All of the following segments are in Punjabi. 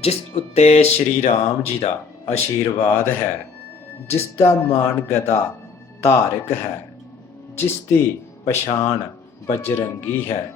ਜਿਸ ਉੱਤੇ ਸ਼੍ਰੀ ਰਾਮ ਜੀ ਦਾ ਆਸ਼ੀਰਵਾਦ ਹੈ, ਜਿਸ ਦਾ ਮਾਨ ਗਦਾ ਧਾਰਕ ਹੈ, ਜਿਸ ਦੀ ਪਛਾਣ ਬਜਰੰਗੀ ਹੈ,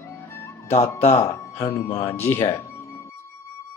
ਦਾਤਾ ਹਨੂਮਾਨ ਜੀ ਹੈ।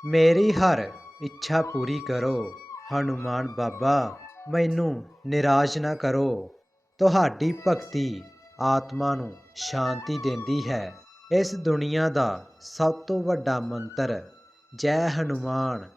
ਮੇਰੀ ਹਰ ਇੱਛਾ ਪੂਰੀ ਕਰੋ, ਹਨੂਮਾਨ ਬਾਬਾ, ਮੈਨੂੰ ਨਿਰਾਸ਼ ਨਾ ਕਰੋ। ਤੁਹਾਡੀ ਭਗਤੀ ਆਤਮਾ ਨੂੰ ਸ਼ਾਂਤੀ ਦਿੰਦੀ ਹੈ। ਇਸ ਦੁਨੀਆ ਦਾ ਸਭ ਤੋਂ ਵੱਡਾ ਮੰਤਰ ਜੈ ਹਨੂਮਾਨ,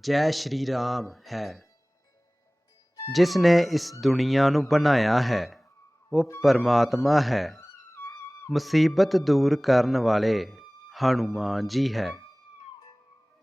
ਜੈ ਸ਼੍ਰੀ ਰਾਮ ਹੈ। ਜਿਸ ਨੇ ਇਸ ਦੁਨੀਆ ਨੂੰ ਬਣਾਇਆ ਹੈ, ਉਹ ਪਰਮਾਤਮਾ ਹੈ। ਮੁਸੀਬਤ ਦੂਰ ਕਰਨ ਵਾਲੇ ਹਨੂਮਾਨ ਜੀ ਹੈ।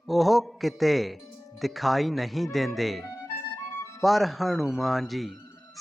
ਉਹ ਕਿਤੇ ਦਿਖਾਈ ਨਹੀਂ ਦਿੰਦੇ, ਪਰ ਹਨੂਮਾਨ ਜੀ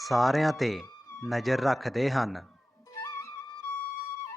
ਸਾਰਿਆਂ ਤੇ ਨਜ਼ਰ ਰੱਖਦੇ ਹਨ।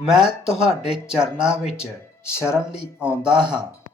ਮੈਂ ਤੁਹਾਡੇ ਚਰਨਾਂ ਵਿੱਚ ਸ਼ਰਨ ਲਈ ਆਉਂਦਾ ਹਾਂ।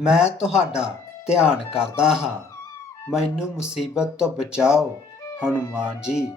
ਮੈਂ ਤੁਹਾਡਾ ਧਿਆਨ ਕਰਦਾ ਹਾਂ। ਮੈਨੂੰ ਮੁਸੀਬਤ ਤੋਂ ਬਚਾਓ ਹਨੂੰਮਾਨ ਜੀ।